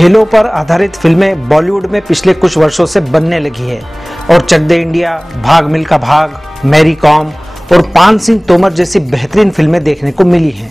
खेलों पर आधारित फ़िल्में बॉलीवुड में पिछले कुछ वर्षों से बनने लगी है और चक दे इंडिया, भाग मिल का भाग, मैरी कॉम और पान सिंह तोमर जैसी बेहतरीन फ़िल्में देखने को मिली हैं।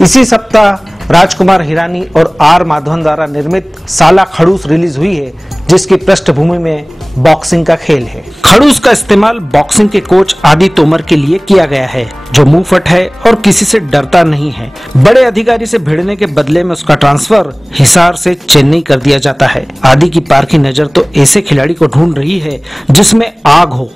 इसी सप्ताह राजकुमार हिरानी और आर माधवन द्वारा निर्मित साला खड़ूस रिलीज़ हुई है, जिसकी पृष्ठभूमि में बॉक्सिंग का खेल है। खड़ूस का इस्तेमाल बॉक्सिंग के कोच आदि तोमर के लिए किया गया है, जो मुंहफट है और किसी से डरता नहीं है। बड़े अधिकारी से भिड़ने के बदले में उसका ट्रांसफ़र हिसार से चेन्नई कर दिया जाता है। आदि की पारखी नज़र तो ऐसे खिलाड़ी को ढूंढ रही है, जिसमें आग हो।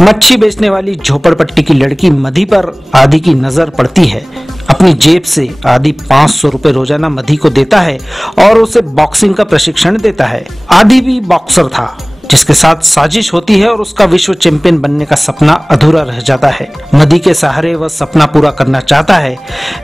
मच्छी बेचने वाली झोपड़पट्टी की लड़की मधी पर आदि की नज़र पड़ती है। अपनी जेब से आदि पाँच सौ रूपए रोज़ाना मधी को देता है और उसे बॉक्सिंग का प्रशिक्षण देता है आदि भी बॉक्सर था, जिसके साथ साजिश होती है और उसका विश्व चैंपियन बनने का सपना अधूरा रह जाता है मदी के सहारे वह सपना पूरा करना चाहता है,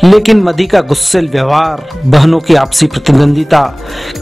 लेकिन मदी का गुस्सेल व्यवहार, बहनों की आपसी प्रतिद्वंदिता,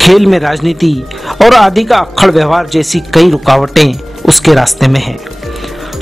खेल में राजनीति और आदि का अक्खड़ व्यवहार जैसी कई रुकावटें उसके रास्ते में हैं।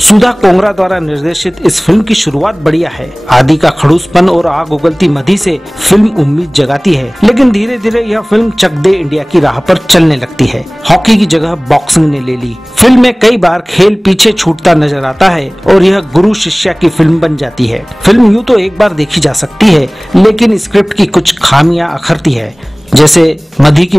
सुधा कोंगरा द्वारा निर्देशित इस फ़िल्म की शुरुआत बढ़िया है। आदि का खड़ूसपन और आग उगलती मधी से फ़िल्म उम्मीद जगाती है, लेकिन धीरे धीरे यह फ़िल्म चक दे इंडिया की राह पर चलने लगती है। हॉकी की जगह बॉक्सिंग ने ले ली। फ़िल्म में कई बार खेल पीछे छूटता नज़र आता है और यह गुरु शिष्या की फ़िल्म बन जाती है। फ़िल्म यूँ तो एक बार देखी जा सकती है, लेकिन स्क्रिप्ट की कुछ खामियाँ अखरती है। जैसे मधी की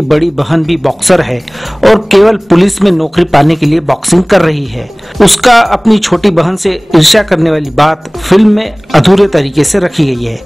बड़ी बहन भी बॉक्सर है और केवल पुलिस में नौकरी पाने के लिए बॉक्सिंग कर रही है। उसका अपनी छोटी बहन से ईर्ष्या करने वाली बात फ़िल्म में अधूरे तरीके से रखी गई है।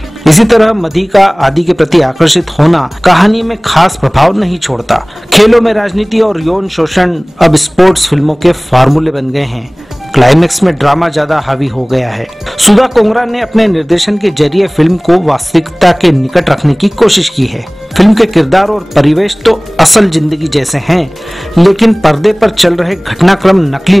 इसी तरह मधी का आदि के प्रति आकर्षित होना कहानी में खास प्रभाव नहीं छोड़ता। खेलों में राजनीति और यौन शोषण अब स्पोर्ट्स फ़िल्मों के फार्मूले बन गए हैं। क्लाइमेक्स में ड्रामा ज़्यादा हावी हो गया है। सुधा कोंगरा ने अपने निर्देशन के ज़रिए फ़िल्म को वास्तविकता के निकट रखने की कोशिश की है। फ़िल्म के किरदार और परिवेश तो असल ज़िंदगी जैसे हैं, लेकिन पर्दे पर चल रहे घटनाक्रम नकली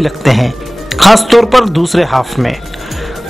लगते हैं, खासतौर पर दूसरे हाफ़ में।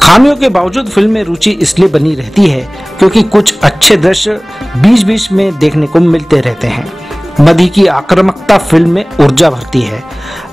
खामियों के बावजूद फ़िल्म में रुचि इसलिए बनी रहती है क्योंकि कुछ अच्छे दृश्य बीच बीच में देखने को मिलते रहते हैं। मधी की आक्रामकता फ़िल्म में ऊर्जा भरती है।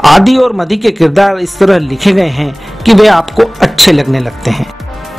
आदि और मधी के किरदार इस तरह लिखे गए हैं कि वे आपको अच्छे लगने लगते हैं।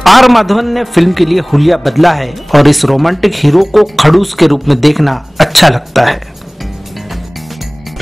आर माधवन ने फ़िल्म के लिए हुलिया बदला है और इस रोमांटिक हीरो को खड़ूस के रूप में देखना अच्छा लगता है।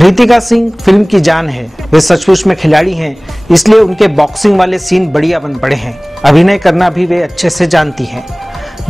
रितिका सिंह फ़िल्म की जान है। वे सचमुच में खिलाड़ी हैं, इसलिए उनके बॉक्सिंग वाले सीन बढ़िया बन पड़े हैं। अभिनय करना भी वे अच्छे से जानती हैं।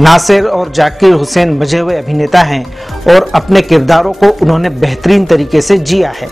नासिर और जाकिर हुसैन बजे हुए अभिनेता हैं और अपने किरदारों को उन्होंने बेहतरीन तरीके से जिया है।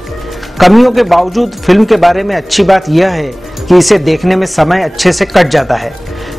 कमियों के बावजूद फ़िल्म के बारे में अच्छी बात यह है कि इसे देखने में समय अच्छे से कट जाता है।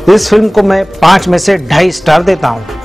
इस फ़िल्म को मैं पाँच में से ढाई स्टार देता हूँ।